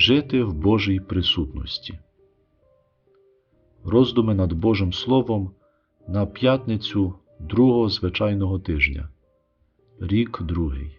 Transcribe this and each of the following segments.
Жити в Божій присутності. Роздуми над Божим Словом на п'ятницю другого звичайного тижня. Рік другий.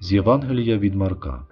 З Євангелія від Марка.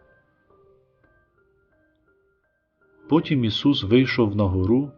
Потім Ісус вийшов на гору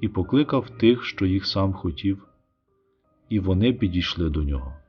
і покликав тих, що їх сам хотів, і вони підійшли до нього.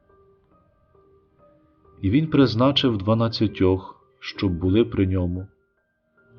І він призначив дванадцятьох, щоб були при ньому,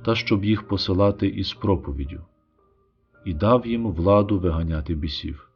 та щоб їх посилати із проповіддю, і дав їм владу виганяти бісів.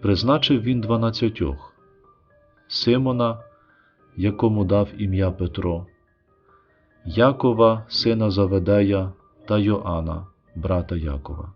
Призначив він дванадцятьох Симона, якому дав ім'я Петро, Якова, сина Заведея та Йоанна, брата Якова,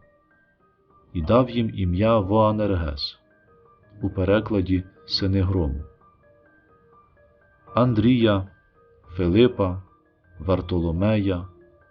і дав їм ім'я Воанергес, у перекладі сини грому, Андрія, Филипа, Вартоломея,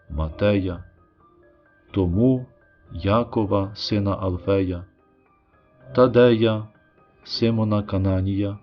Матея, Тому, Якова, сина Алфея, Тадея, Симона Кананія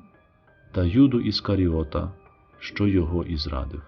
та Юду Іскаріота, що його і зрадив.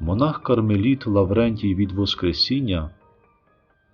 Монах Кармеліт Лаврентій від Воскресіння,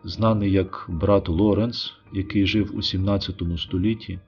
знаний як брат Лоренц, який жив у 17 столітті,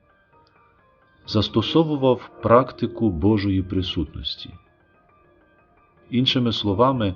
застосовував практику Божої присутності. Іншими словами,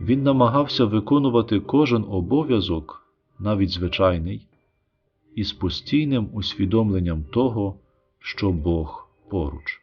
він намагався виконувати кожен обов'язок, навіть звичайний, із постійним усвідомленням того, що Бог поруч.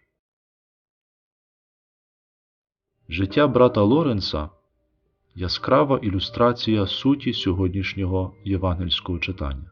Життя брата Лоренса яскрава ілюстрація суті сьогоднішнього євангельського читання.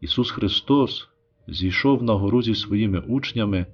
Ісус Христос зійшов на гору зі своїми учнями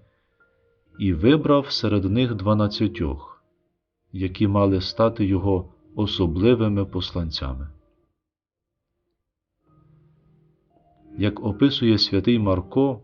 і вибрав серед них дванадцятьох, які мали стати Його особливими посланцями. Як описує святий Марко,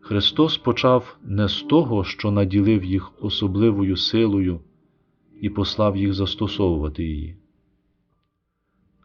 Христос почав не з того, що наділив їх особливою силою і послав їх застосовувати її.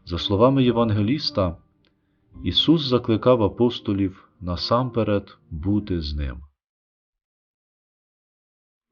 За словами Євангеліста, Ісус закликав апостолів насамперед бути з Ним.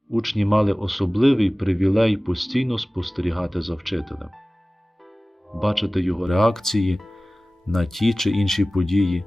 Учні мали особливий привілей постійно спостерігати за вчителем, бачити його реакції на ті чи інші події,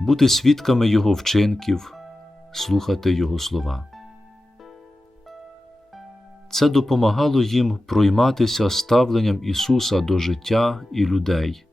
бути свідками його вчинків, слухати його слова. Це допомагало їм пройматися ставленням Ісуса до життя і людей,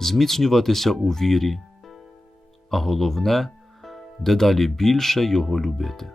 зміцнюватися у вірі, а головне, дедалі більше Його любити.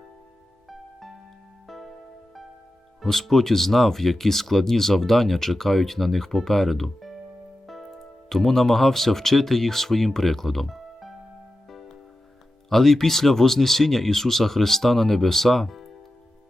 Господь знав, які складні завдання чекають на них попереду, тому намагався вчити їх своїм прикладом. Але й після Вознесіння Ісуса Христа на небеса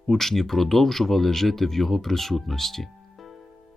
учні продовжували жити в Його присутності,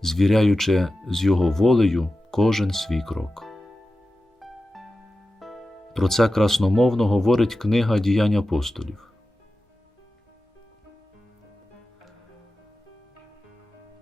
звіряючи з Його волею кожен свій крок. Про це красномовно говорить книга діянь апостолів.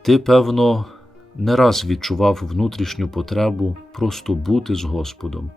Ти, певно, не раз відчував внутрішню потребу просто бути з Господом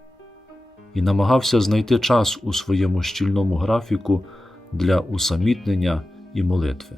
і намагався знайти час у своєму щільному графіку для усамітнення і молитви.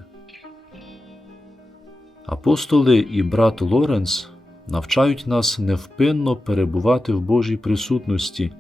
Апостоли і брат Лоренс навчають нас невпинно перебувати в Божій присутності,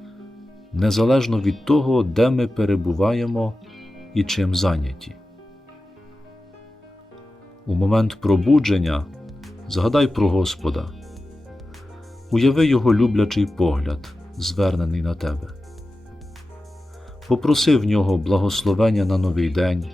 незалежно від того, де ми перебуваємо і чим зайняті. У момент пробудження згадай про Господа, уяви Його люблячий погляд, звернений на тебе. Попроси в нього благословення на новий день,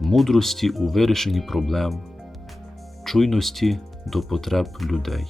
мудрості у вирішенні проблем, чуйності до потреб людей.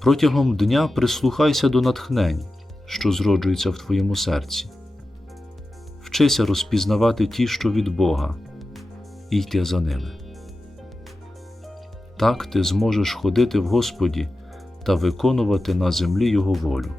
Протягом дня прислухайся до натхнень, що зроджуються в твоєму серці. Вчися розпізнавати ті, що від Бога, і йти за ними. Так ти зможеш ходити в Господі та виконувати на землі Його волю.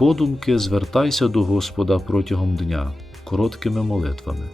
Подумки звертайся до Господа протягом дня короткими молитвами.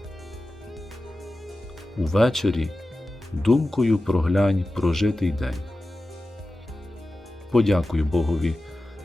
Увечері думкою проглянь прожитий день. Подякуй Богові,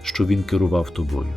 що Він керував тобою.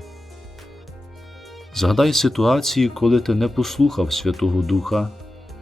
Згадай ситуації, коли ти не послухав Святого Духа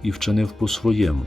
і вчинив по-своєму.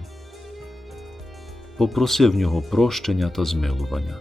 Попроси в нього прощення та змилування.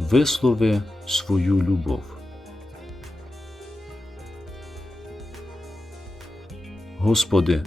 Вислови свою любов. Господи,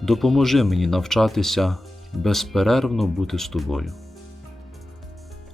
допоможи мені навчатися безперервно бути з Тобою.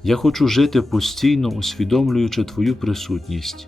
Я хочу жити постійно усвідомлюючи Твою присутність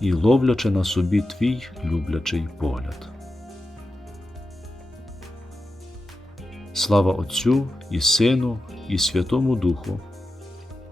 і ловлячи на собі Твій люблячий погляд. Слава Отцю і Сину, і Святому Духу,